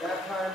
That time,